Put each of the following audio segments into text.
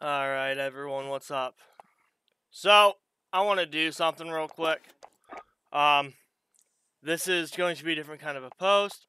Alright, everyone, what's up? So, I want to do something real quick. Um, this is going to be a different kind of a post.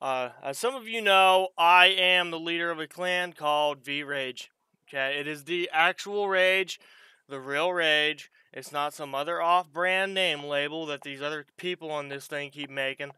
Uh, as some of you know, I am the leader of a clan called V Rage. Okay, it is the actual Rage, the real Rage. It's not some other off brand name label that these other people on this thing keep making.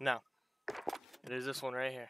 No, it is this one right here.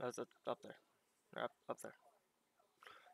That's up there. Up, up there.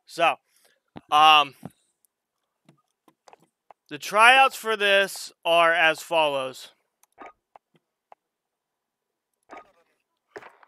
So, um, the tryouts for this are as follows.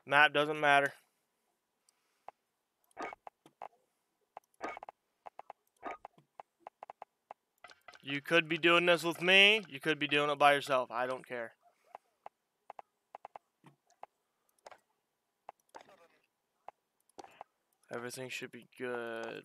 Map doesn't matter. You could be doing this with me. You could be doing it by yourself. I don't care. Everything should be good.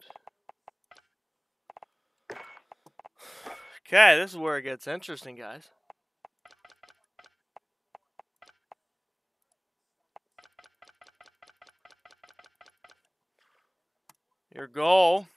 Okay, this is where it gets interesting, guys. Your goal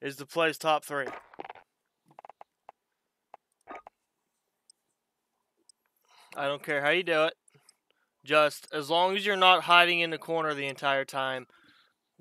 is to place top three. I don't care how you do it. Just as long as you're not hiding in the corner the entire time,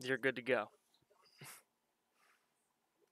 you're good to go.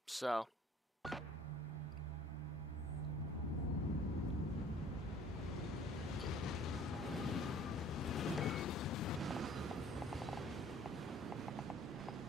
So.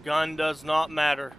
Gun does not matter.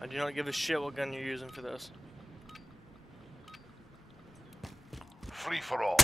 I do not give a shit what gun you're using for this. Free for all.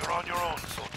You're on your own, soldier.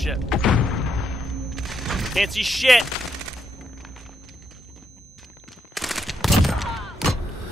Shit. Can't see shit!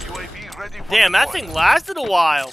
UAV ready for Damn, that thing lasted a while.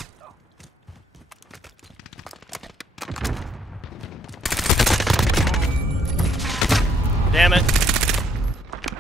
Damn it.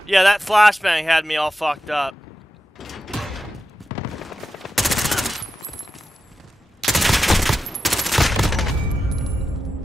Yeah, that flashbang had me all fucked up.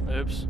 Oops.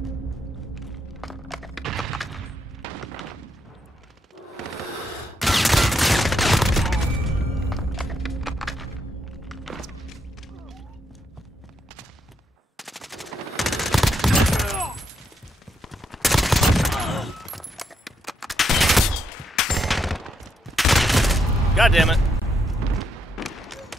God damn it.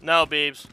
No, Beebs.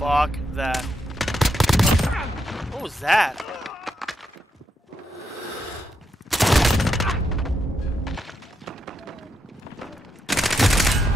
Fuck that. What was that?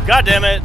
God damn it.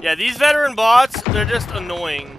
Yeah, these veteran bots, they're just annoying.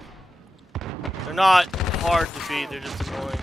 They're not hard to beat, they're just annoying.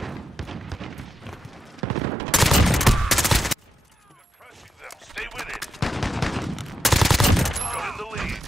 Crushing them. Stay with it. You're in the lead.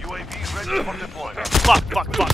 UAV ready for deployment. Fuck, fuck, fuck.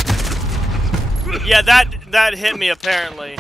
Yeah, that that hit me apparently.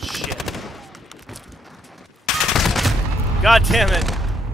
Shit. God damn it.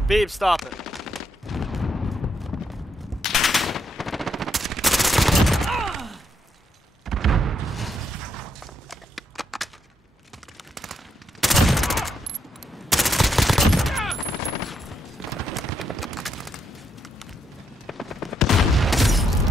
Beep, stop it.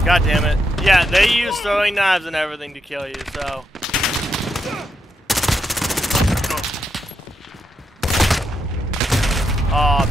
God damn it. Yeah, they use throwing knives and everything to kill you, so. Aw, bitch.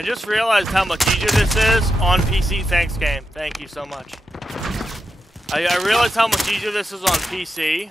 I just realized how much easier this is on PC. Thanks, game. Thank you so much. I, I realize how much easier this is on PC.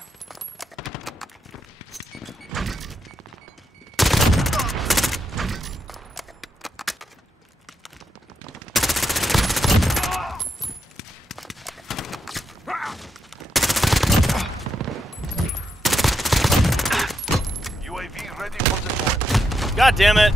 Damn it.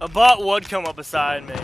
A bot would come up beside me.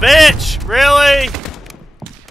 Bitch! Really?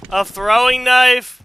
A throwing knife?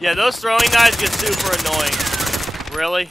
Yeah, those throwing knives get super annoying. Really?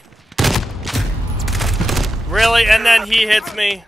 Really? And then he hits me.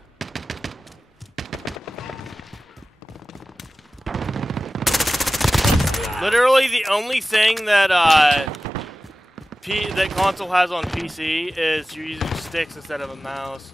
Literally, the only thing that uh, P that console has on PC is you're using sticks instead of a mouse.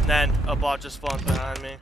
And then a bot just spawns behind me.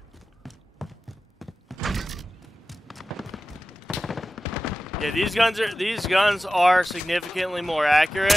Yeah, these guns are these guns are significantly more accurate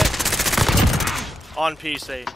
on PC.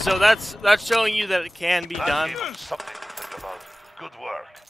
So that's that's showing you that it can be done. give you something to think about. Good work.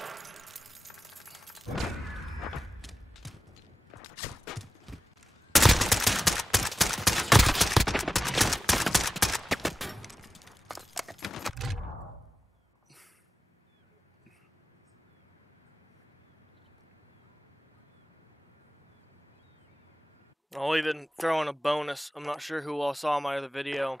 I'll even throw in a bonus. I'm not sure who all saw my other video,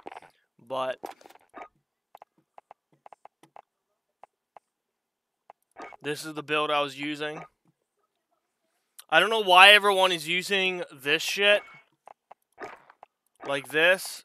but this is the build I was using. I don't know why everyone is using this shit. Like this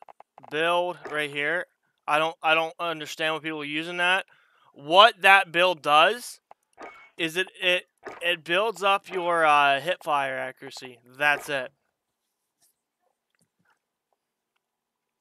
build right here. I don't I don't understand why people are using that. What that build does is it it it builds up your uh, hip fire accuracy. That's it.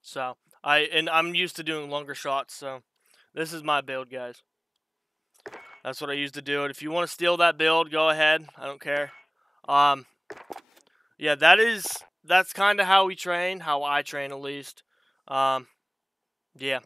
So I and I'm used to doing longer shots, so this is my build, guys. That's what I used to do it. If you want to steal that build, go ahead. I don't care. Um, yeah, that is that's kind of how we train, how I train at least. Um, yeah.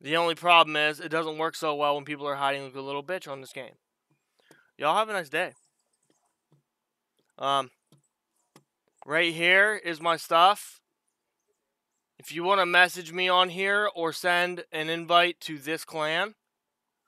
The only problem is it doesn't work so well when people are hiding like a little bitch on this game. Y'all have a nice day. Um, right here is my stuff. If you want to message me on here or send an invite to this clan,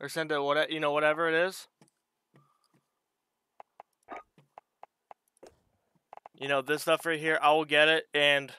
or send a what you know whatever it is, you know this stuff right here, I will get it and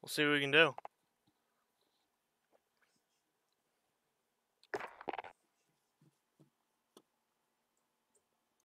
we'll see what we can do.